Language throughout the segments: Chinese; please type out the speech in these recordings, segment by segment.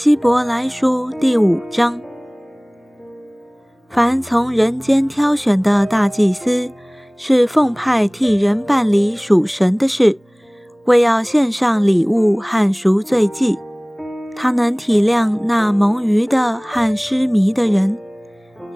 希伯来书第五章：凡从人间挑选的大祭司，是奉派替人办理属神的事，为要献上礼物和赎罪祭。他能体谅那蒙愚的和失迷的人，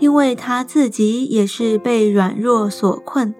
因为他自己也是被软弱所困，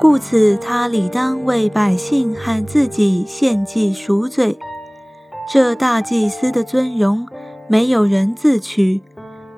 故此他理当为百姓和自己献祭赎罪。这大祭司的尊荣，没有人自取，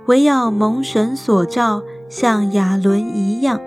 唯要蒙神所召，像亚伦一样。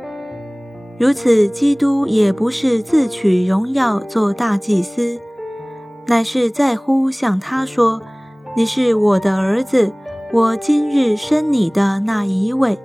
如此，基督也不是自取荣耀做大祭司，乃是在乎向他说：“你是我的儿子，我今日生你的那一位。”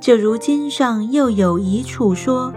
就如今上又有一处说：“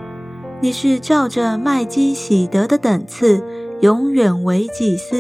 你是照着麦基喜德的等次，永远为祭司。”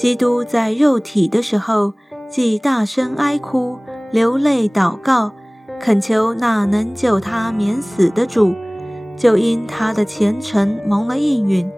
基督在肉体的时候，既大声哀哭、流泪祷告，恳求那能救他免死的主，就因他的虔诚蒙了应允。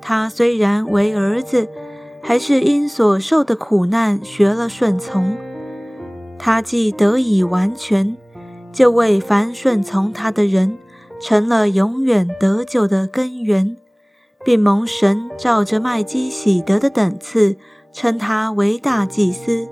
他虽然为儿子，还是因所受的苦难学了顺从。他既得以完全，就为凡顺从他的人，成了永远得救的根源。并蒙神照着麦基喜德的等次，称他为大祭司。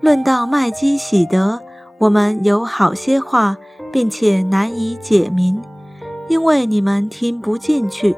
论到麦基喜德，我们有好些话，并且难以解明，因为你们听不进去。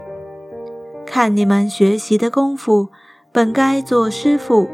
看你们学习的功夫，本该做师傅，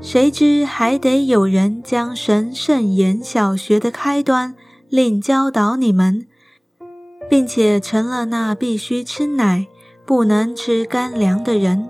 谁知还得有人将神圣言小学的开端，另教导你们。并且成了那必须吃奶、不能吃干粮的人。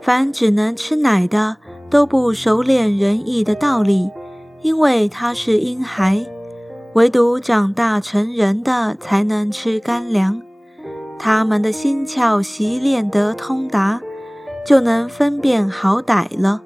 凡只能吃奶的，都不熟练仁义的道理，因为他是婴孩；唯独长大成人的，才能吃干粮。他们的心窍习练得通达，就能分辨好歹了。